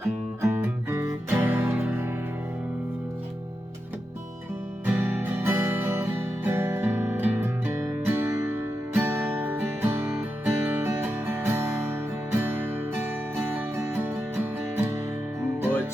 บท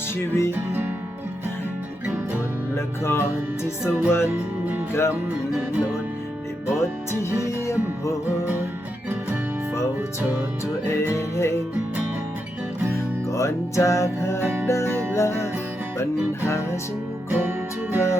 ชีวิตบทละครที่สวรรค์กำหนดในบทที่เหี้ยมโหดเฝ้าโทษตัว ก่อนจากหากได้ลาปัญหาฉันคงทุเรา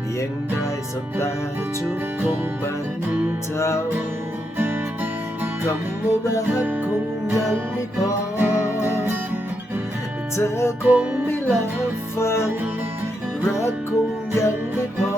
เพียงได้สบตาชุกคงบรรเทาคำว่ารักคงยังไม่พอ เธอคงไม่รับฟัง รักคงยังไม่พอ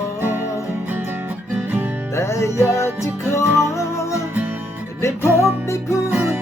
แต่อยากจะขอ ได้พบได้พูด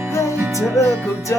ธอเข้าใจ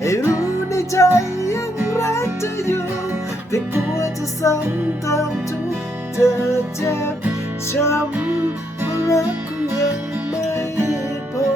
ให้รู้ในใจยังรักเธออยู่ แต่กลัวจะซ้ำตามทุกเธอเจ็บช้ำเพราะรักคงยังไม่พอ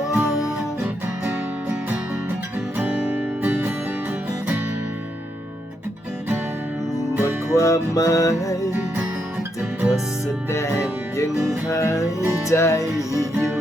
หมดความหมายแต่บทแสดงยังหายใจอยู่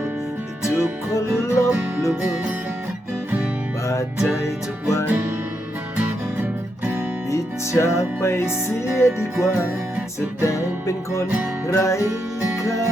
ทุกคนลบหลู่ ปิดฉากไปเสียดีกว่า แสดงเป็นคนไร้ค่า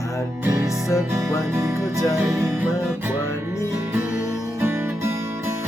อาจมีสักวันเข้าใจมากกว่านี้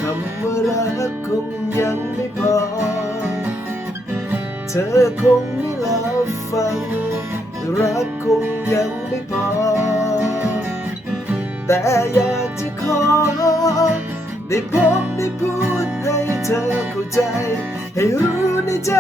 คำว่ารักคงยังไม่พอ เธอคงไม่รับฟัง รักคงยังไม่พอ แต่อยากจะขอ ได้พบได้พูดให้เธอเข้าใจ ให้รู้ในใจ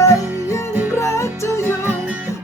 ยังรักเธออยู่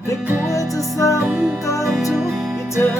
แต่กลัวจะซ้ำตามทุกที่เธอ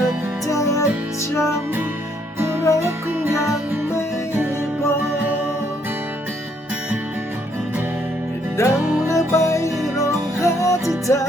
เจ็บช้ำเพราะรักคงยังไม่พอดังและใบรองเท้าที่เธอ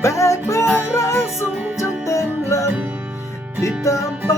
แบกภาระสูงจนเต็มลำที่ตามไป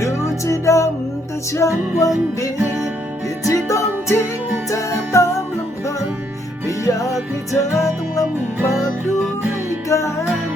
ดูจะดำแต่ฉันหวังดีที่ต้องทิ้งเธอตามลำพังไม่อยากให้เธอต้องลำบากด้วยกัน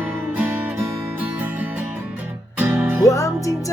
ความจริงใจ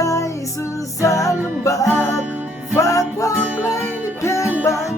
สื่อสารลำบากฝากความไร้ในเพียงบาง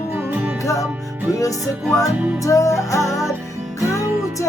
คำเพื่อสักวันเธออาจเข้าใจ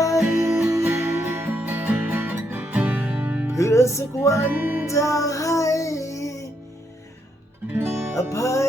เพื่อสักวันจะให้อ ภัย